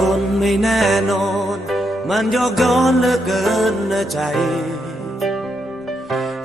คนไม่แน่นอน มันยอกย้อนเหลือเกินนะใจ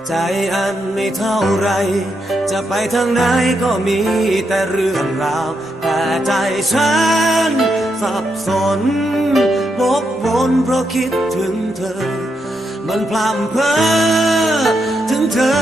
ใจอันไม่เท่าไร จะไปทางไหนก็มีแต่เรื่องราว แต่ใจฉันสับสนวกวนเพราะคิดถึงเธอ มันพร่ำเพ้อถึงเธอ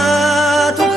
ทุก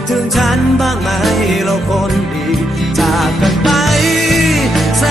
ดถึงฉันบ้างไหมเราคนดีจากกันไป แส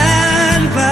นไกล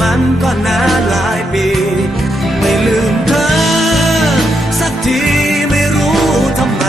มันก็นานหลายปี ไม่ลืมเธอ สักทีไม่รู้ทำไม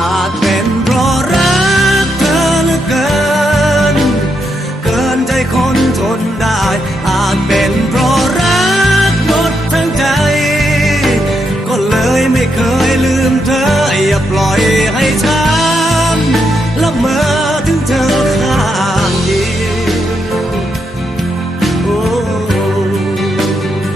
อาจเป็นเพราะรักเธอเหลือเกิน เกินใจคนทนได้ ไม่เคยลืมเธออย่าปล่อยให้ฉัน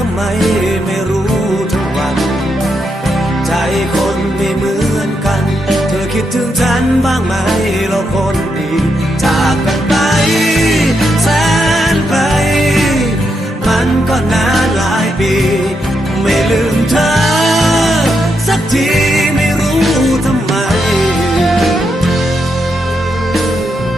ทำไมไม่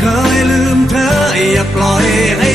เคยลืมเธออย่าปล่อยให้